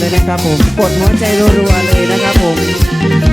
เลยนะครับผมกดหัวใจรัวๆเลยนะครับผม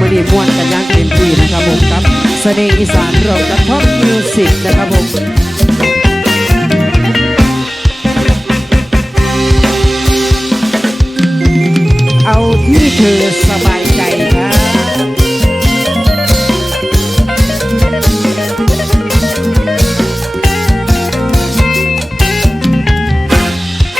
มันนี้ม่วนกันอยังเต็มที่นะครับผมครับเสน่ห์อีสานเรากับท็อปมิวสิกนะครับผม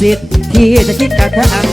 สิทธิ์ที่จะคิดกับทาง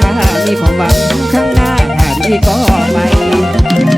ถ้ามีความหวังข้างหน้าถ้าดีก็ไป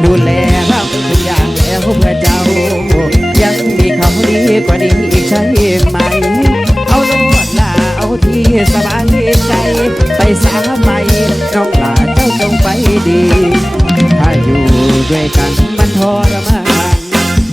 ดูแลเราทุกอย่างแล้วเพื่อเจ้า ยังมีเขาดีกว่านี้อีกใช่ไหม เอาโลดลาเอาที่สบายใจ ไปสาไหมน้องลาเจ้าจงไปดี ถ้าอยู่ด้วยกันมันทรมาน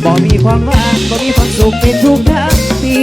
บ่มีความว่างบ่มีความสุขเป็นทุกทั้งปี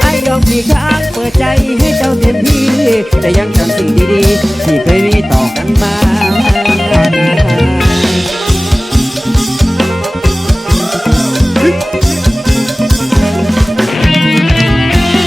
ไอ้ยอมที่ค้างเปิดใจให้เจ้าเต็มที่ แต่ยังจำสิ่งดีๆ ที่เคยมีต่อกันมา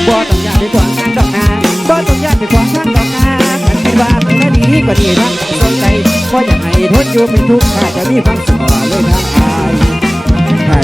บ่ต้องอยากไปขวางทางดอกนาบ่ต้องอยากไปขวางทางดอกนาขันคิดว่ามันน่าดีกว่านี้ทั้งสนใจเพราะอยากให้ทนอยู่เป็นทุกข์ถ้าจะมีความสุขเลยทาง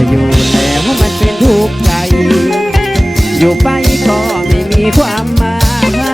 อยู่แล้วมันเป็นทุกข์ใจ อยู่ไปก็ไม่มีความหมา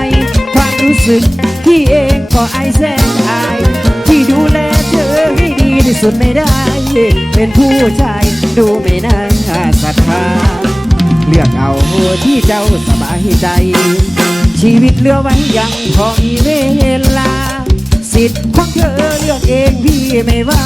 ยความรู้สึกที่เองก็ไอแสนอาย ที่ดูแลเธอให้ดีที่สุดไม่ได้ เป็นผู้ชายดูไม่น่าศรัทธาเลือกเอาที่เจ้าสบายใจ ชีวิตเหลือไว้ยังพอมีเวลา สิทธิ์ของเธอเลือกเองพี่ไม่ว่า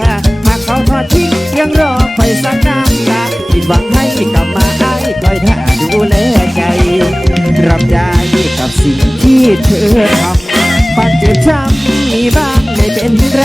หากเขาทอดทิ้งยังรอ หวังให้กลับมาไอ้คอยท่าดูแลใจ รับได้กับสิ่งที่เธอทำปัจเจ็บช้ำมีบ้างไม่เป็นไร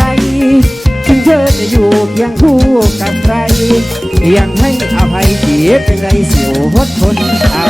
ถึงเธอจะอยู่เคียงคู่กับใคร ยังให้อภัยเสียเป็นไรเสียวหดทนเอา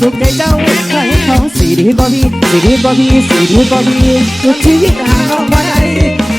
สุขใจเจ้าใครเขาสีดีก็พี่สีดีก็พี่สีดีก็พี่ทุกชีวิตหางบ่ได้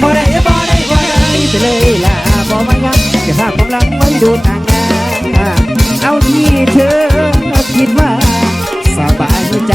บ่ได้บ่ได้บ่ได้ไปเลยล่ะบ่มายับจะพาความหลังไว้ดูต่างหน้าเอาที่เธอคิดว่าสบายใจ